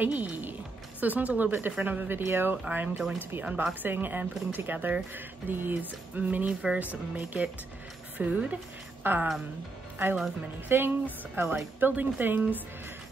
Hey! So this one's a little bit different of a video. I'm going to be unboxing and putting together these Miniverse Make It food. Um, I love many things. I like building things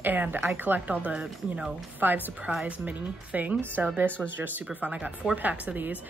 and I collect all the, you know, five surprise mini things. So this was just super fun. I got four packs of these.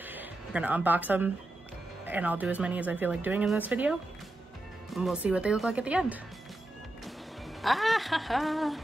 We're gonna unbox them and I'll do as many as I feel like doing in this video. And we'll see what they look like at the end. Ah ha ha!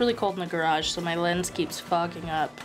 Really cold in the garage, so my lens keeps fogging up.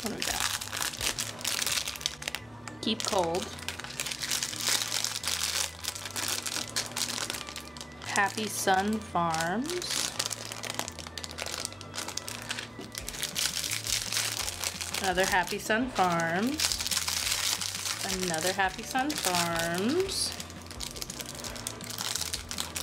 What do we got? Keep cold. Happy Sun Farms. Another Happy Sun Farms. Another Happy Sun Farms.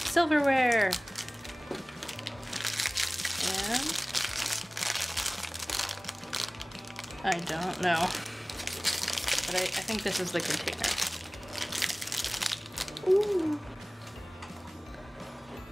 Silverware. And I don't know. But I, I think this is the container. Ooh.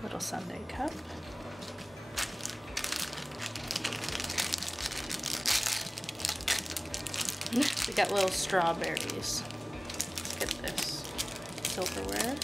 Little sundae cup. We got little strawberries. Look at this. Silverware.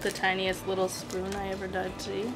The tiniest little spoon I ever did see.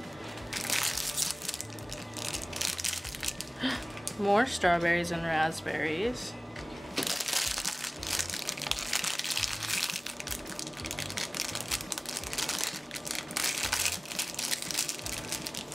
More strawberries and raspberries.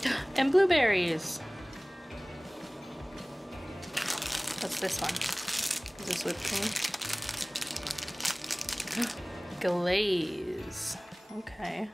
And blueberries. This one? Is this whipped cream? Glaze. Okay.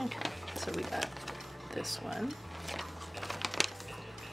Okay, so we got this one.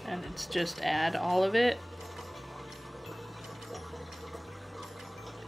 And it's just add all of it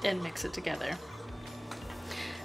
and mix it together.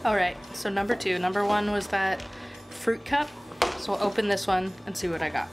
All right, so number two. Number one was that fruit cup. So I'll open this one and see what I got.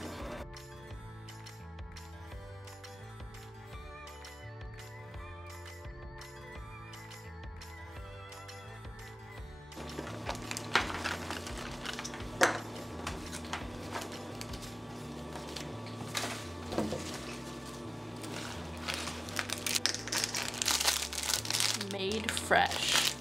Made fresh.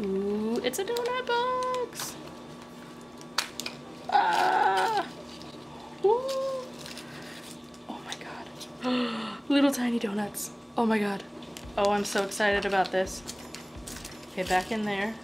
Ooh, it's a donut box. Ah. Ooh. Oh my god. Little tiny donuts. Oh my god. Oh, I'm so excited about this. Okay, back in there.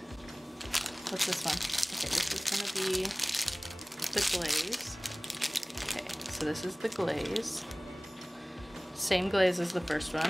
What's this one? Okay, this is gonna be the glaze. Okay, so this is the glaze. Same glaze as the first one.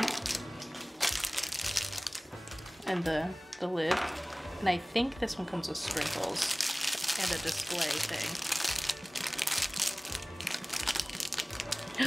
And the, the lid. And I think this one comes with sprinkles and a display thing.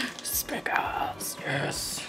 sprinkles, yes.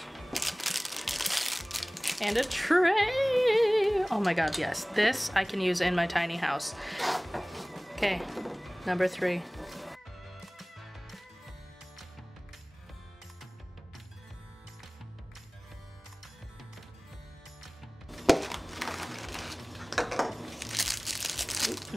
And a tray. Oh my god, yes. This I can use in my tiny house. Okay, number three.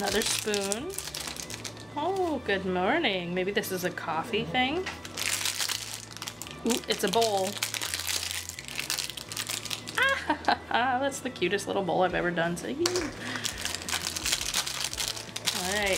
Another spoon. Oh, good morning. Maybe this is a coffee thing. Ooh, it's a bowl. Ah, that's the cutest little bowl I've ever done. So, Alright,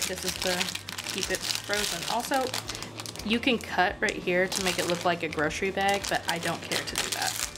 this is to keep it frozen. Also, you can cut right here to make it look like a grocery bag, but I don't care to do that.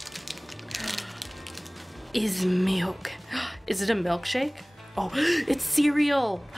Is milk. Is it a milkshake? Oh, it's cereal.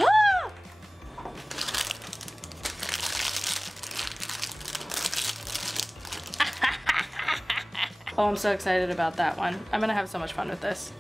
oh, I'm so excited about that one. I'm gonna have so much fun with this.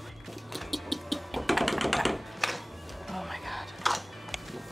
Oh my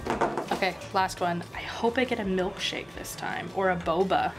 god. Okay, last one. I hope I get a milkshake this time, or a boba.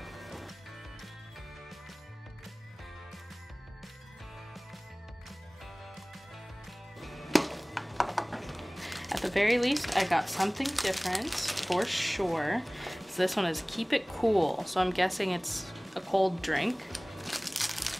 The very least, I got something different for sure. So this one is Keep It Cool. So I'm guessing it's a cold drink.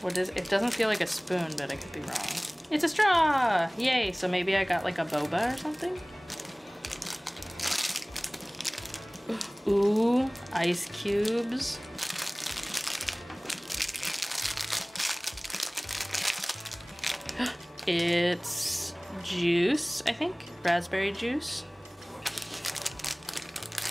What is it? doesn't feel like a spoon, but I could be wrong. It's a straw! Yay! So maybe I got like a boba or something? Ooh, ice cubes. It's juice, I think. Raspberry juice.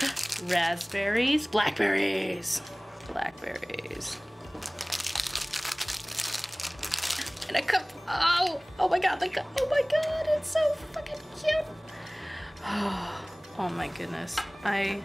Raspberries, blackberries, blackberries. And a cup. Oh, oh my god, the cup. Oh my god, it's so fucking cute. Oh my goodness. I,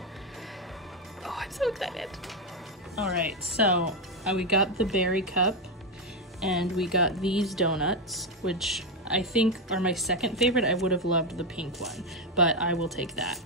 oh, I'm so excited. All right, so uh, we got the berry cup and we got these donuts, which I think are my second favorite. I would have loved the pink one, but I will take that.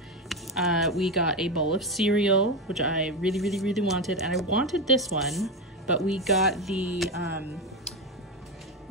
Uh, we got a bowl of cereal, which I really, really, really wanted, and I wanted this one, but we got the um,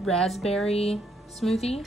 raspberry smoothie.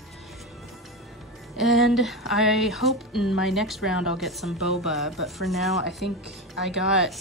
And I hope in my next round I'll get some boba, but for now I think I got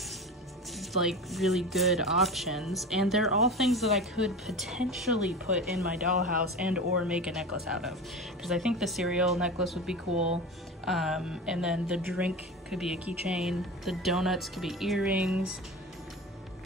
like really good options and they're all things that I could potentially put in my dollhouse and or make a necklace out of because I think the cereal necklace would be cool um, and then the drink could be a keychain the donuts could be earrings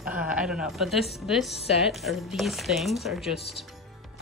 uh, I don't know but this this set or these things are just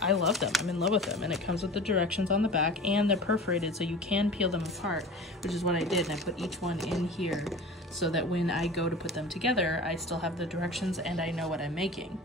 I love them. I'm in love with them. And it comes with the directions on the back and they're perforated so you can peel them apart, which is what I did. And I put each one in here so that when I go to put them together, I still have the directions and I know what I'm making.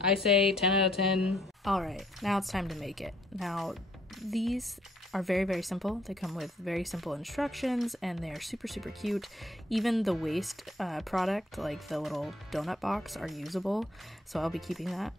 I say 10 out of 10. All right, now it's time to make it. Now, these are very, very simple. They come with very simple instructions and they're super, super cute. Even the waste uh, product, like the little donut box, are usable, so I'll be keeping that.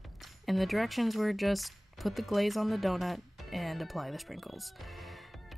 And the directions were just put the glaze on the donut and apply the sprinkles.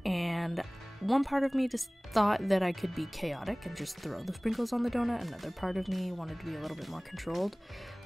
And one part of me just thought that I could be chaotic and just throw the sprinkles on the donut. Another part of me wanted to be a little bit more controlled.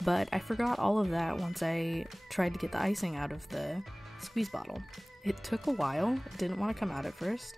But I forgot all of that once I tried to get the icing out of the squeeze bottle. It took a while, it didn't want to come out at first.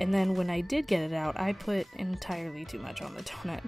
And then when I did get it out, I put entirely too much on the donut.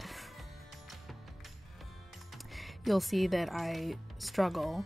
You'll see that I struggle,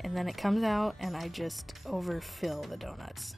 and then it comes out and I just overfill the donuts.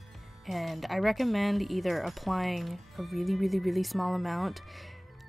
And I recommend either applying a really, really, really small amount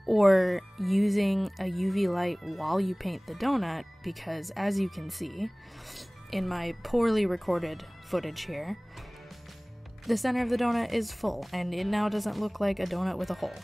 or using a UV light while you paint the donut because, as you can see in my poorly recorded footage here, the center of the donut is full and it now doesn't look like a donut with a hole.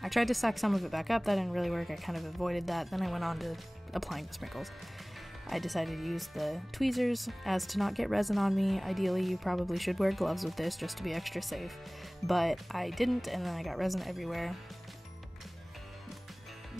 I tried to suck some of it back up, that didn't really work, I kind of avoided that, then I went on to applying the sprinkles. I decided to use the tweezers as to not get resin on me. Ideally, you probably should wear gloves with this just to be extra safe, but I didn't and then I got resin everywhere.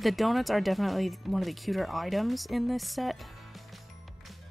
The donuts are definitely one of the cuter items in this set,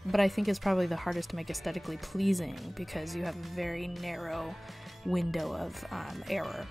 but I think is probably the hardest to make aesthetically pleasing because you have a very narrow window of um, error.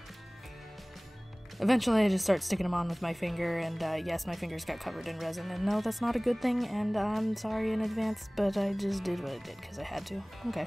Eventually, I just start sticking them on with my finger, and uh, yes, my fingers got covered in resin, and no, that's not a good thing, and I'm sorry in advance, but I just did what I did because I had to. Okay.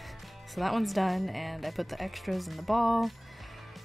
so that one's done, and I put the extras in the ball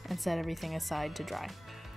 and set everything aside to dry.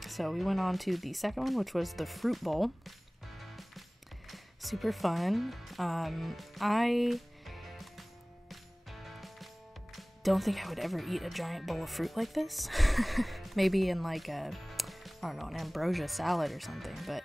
So we went on to the second one, which was the fruit bowl super fun. Um, I don't think I would ever eat a giant bowl of fruit like this. Maybe in like a, I don't know, an ambrosia salad or something, but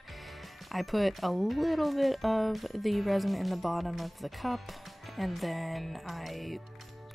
I put a little bit of the resin in the bottom of the cup and then I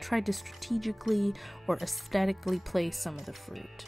tried to strategically or aesthetically place some of the fruit.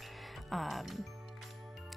Um,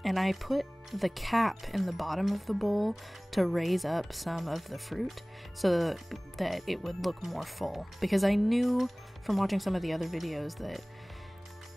and I put the cap in the bottom of the bowl to raise up some of the fruit so that it would look more full. Because I knew from watching some of the other videos that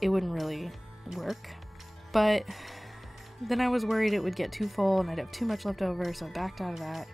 it wouldn't really work. But then I was worried it would get too full and I'd have too much left over so I backed out of that.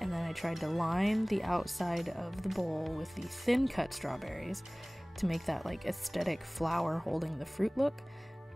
And then I tried to line the outside of the bowl with the thin cut strawberries to make that like aesthetic flower holding the fruit look.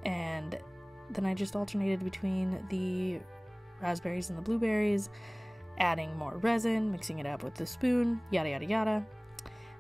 And then I just alternated between the raspberries and the blueberries, adding more resin, mixing it up with the spoon, yada yada yada.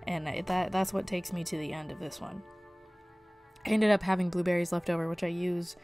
And that that's what takes me to the end of this one. I ended up having blueberries left over, which I use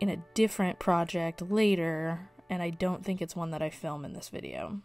in a different project later, and I don't think it's one that I film in this video.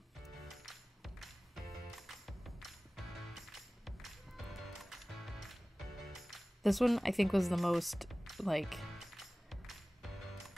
This one I think was the most like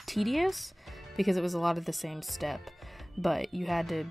tedious because it was a lot of the same step, but you had to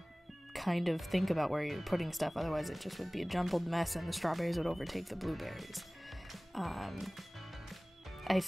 kind of think about where you're putting stuff, otherwise, it just would be a jumbled mess and the strawberries would overtake the blueberries. Um, I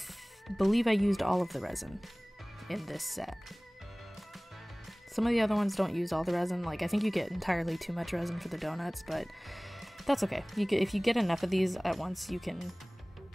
believe I used all of the resin in this set. Some of the other ones don't use all the resin. Like I think you get entirely too much resin for the donuts, but that's okay. You get, if you get enough of these at once, you can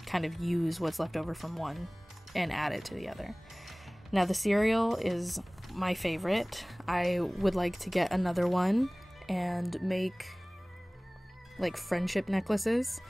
kind of use what's left over from one and add it to the other. Now the cereal is my favorite. I would like to get another one and make like friendship necklaces.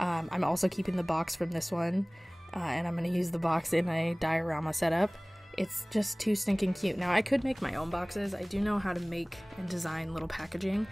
Um, I'm also keeping the box from this one, uh, and I'm going to use the box in a diorama setup. It's just too stinking cute. Now, I could make my own boxes. I do know how to make and design little packaging,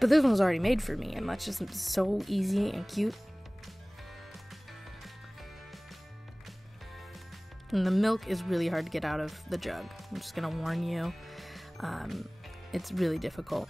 but this one's already made for me, and that's just so easy and cute. And the milk is really hard to get out of the jug. I'm just gonna warn you. Um, it's really difficult.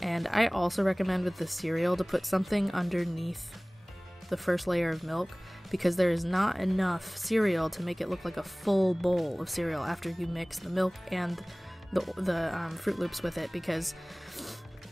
And I also recommend with the cereal to put something underneath the first layer of milk because there is not enough cereal to make it look like a full bowl of cereal after you mix the milk and the, the um, Froot Loops with it because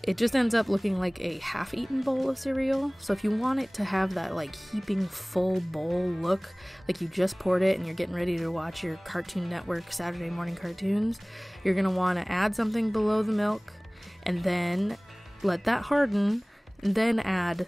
it just ends up looking like a half-eaten bowl of cereal. So if you want it to have that like heaping full bowl look, like you just poured it and you're getting ready to watch your Cartoon Network Saturday morning cartoons, you're going to want to add something below the milk and then let that harden, and then add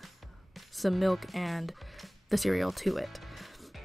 some milk and the cereal to it.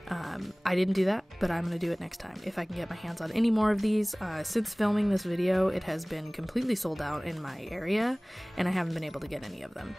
Um, I didn't do that, but I'm going to do it next time if I can get my hands on any more of these. Uh, since filming this video, it has been completely sold out in my area, and I haven't been able to get any of them.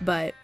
But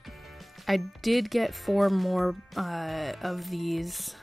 I did get four more uh, of these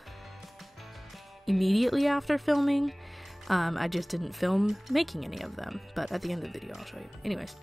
immediately after filming. Um, I just didn't film making any of them, but at the end of the video I'll show you. Anyways,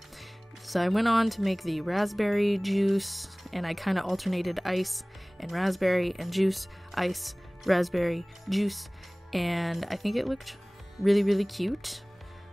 so I went on to make the raspberry juice, and I kind of alternated ice and raspberry and juice, ice, raspberry, juice, and I think it looked really, really cute.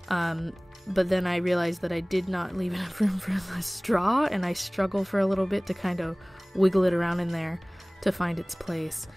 Um, but then I realized that I did not leave enough room for the straw, and I struggled for a little bit to kind of wiggle it around in there to find its place.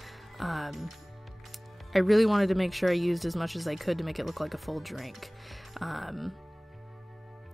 Um, I really wanted to make sure I used as much as I could to make it look like a full drink. Um,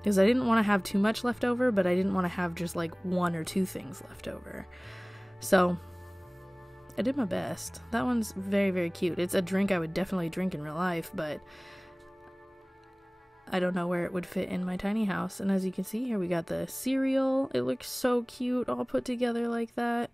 because I didn't want to have too much left over, but I didn't want to have just like one or two things left over. So I did my best. That one's very, very cute. It's a drink I would definitely drink in real life, but I don't know where it would fit in my tiny house. And as you can see here, we got the cereal. It looks so cute all put together like that.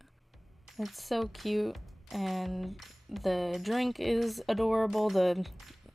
It's so cute. And the drink is adorable. The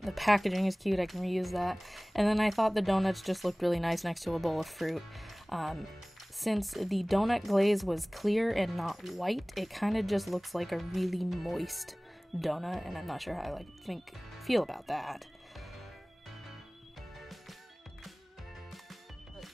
the packaging is cute. I can reuse that. And then I thought the donuts just looked really nice next to a bowl of fruit. Um, since the donut glaze was clear and not white, it kind of just looks like a really moist donut, and I'm not sure how I like think feel about that.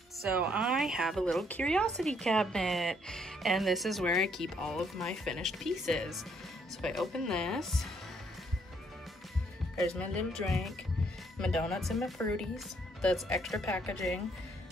So I have a little curiosity cabinet, and this is where I keep all of my finished pieces. So if I open this, there's my little drink, my donuts and my fruities. That's extra packaging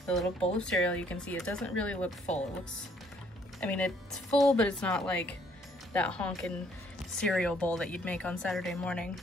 the little bowl of cereal, you can see it doesn't really look full. It looks, I mean, it's full, but it's not like that honkin' cereal bowl that you'd make on Saturday morning.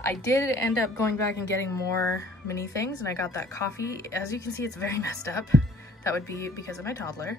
I did end up going back and getting more mini things, and I got that coffee. As you can see, it's very messed up. That would be because of my toddler.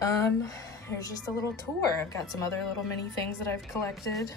Um, here's just a little tour. I've got some other little mini things that I've collected.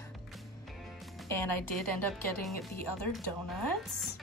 And I did end up getting the other donuts.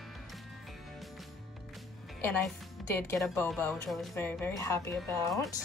And I did get a boba, which I was very, very happy about.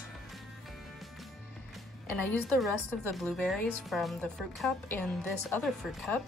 And I used the rest of the blueberries from the fruit cup in this other fruit cup.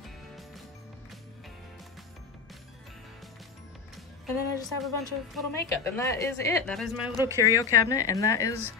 And then I just have a bunch of little makeup and that is it. That is my little curio cabinet and that is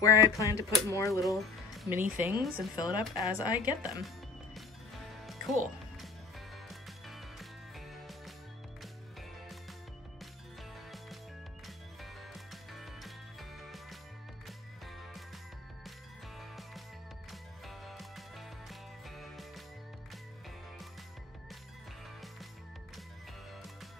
where I plan to put more little mini things and fill it up as I get them. Cool.